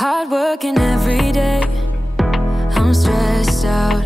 Hard working every day. I'm stressed out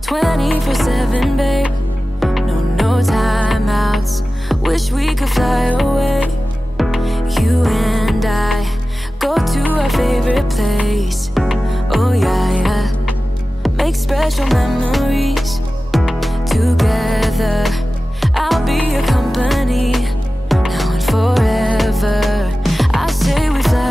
24 7, babe.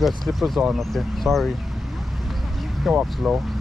Got slippers on, okay. Sorry. You can walk slow.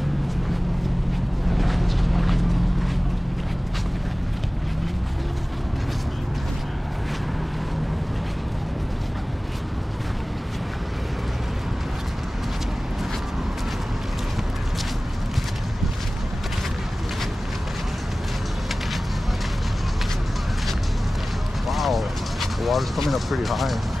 Pretty high.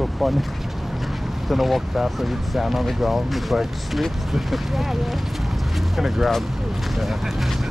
so funny. Past and eat sand on the ground. It's like slips. Yeah, yeah. Gonna grab. Yeah.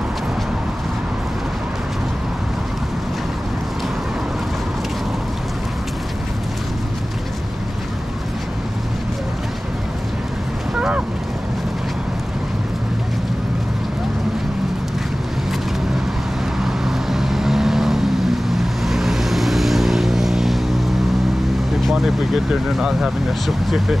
There and they're not having that show today.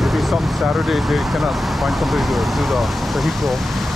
Maybe some Saturdays they cannot find somebody to do the vehicle.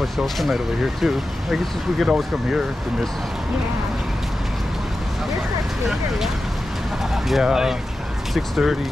They have a show tonight over here too. I guess we could always come here to miss. Yeah, 6:30.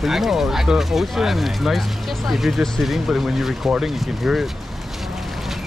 But you know, the ocean is nice if you're just sitting, but when you're recording, you can hear it.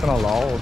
Kind of loud.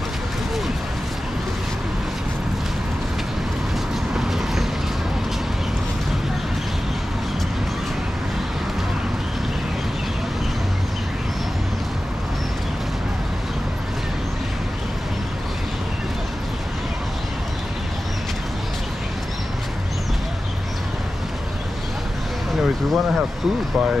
We want to have food by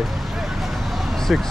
six,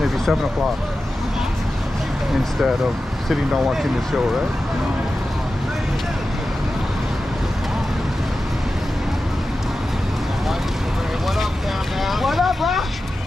maybe seven o'clock, instead of sitting down watching the show, right? What up, Countdown? What up, bro?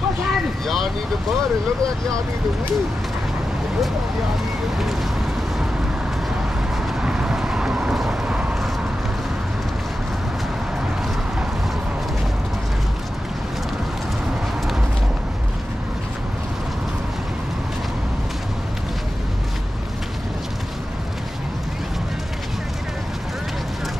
What's happening? Y'all need the butter. Look like y'all need the weed. It look like y'all need the weed.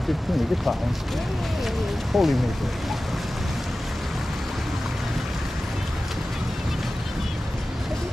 5.15, good time. Holy moly.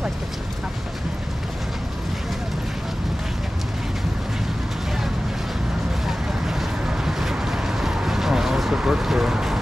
I do. Oh, it's a Berkshire.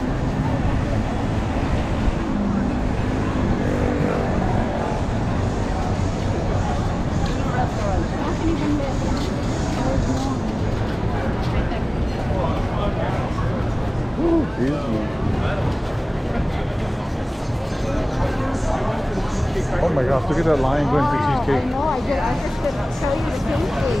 Gosh, look at that line going I cheesecake. know. I just, I just tell you the same thing.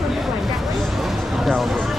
Something like that. Yeah.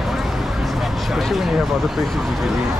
Especially when you have other places you can eat.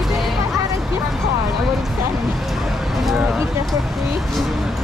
Even if I had a gift card, I would have sent. You know, Yeah. eat there for free.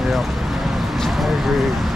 Yeah. I agree.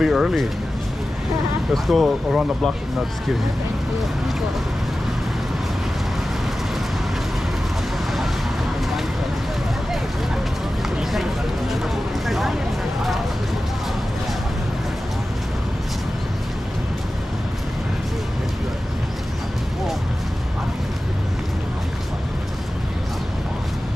Be early. Let's go around the block. No, just kidding.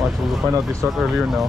Watch, we'll find out they start earlier now.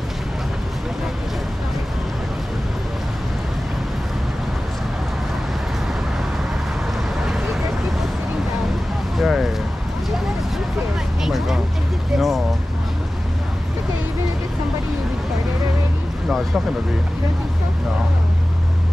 Yeah, yeah, yeah. Oh my god. No, Okay, even if it's somebody who recorded already, no, it's not gonna be. you don't think so? No.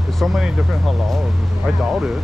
There's so many different halals. I doubt it.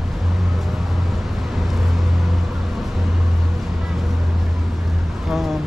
Um,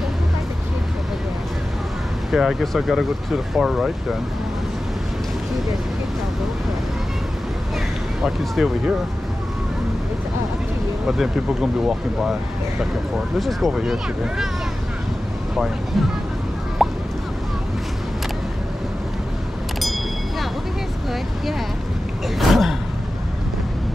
Don't you find the kids over there? okay, I guess I gotta go to the far right then. See, the kids are local. I can stay over here, It's uh, up to you. But then people are gonna be walking by back and forth. Let's just go over here today. Fine.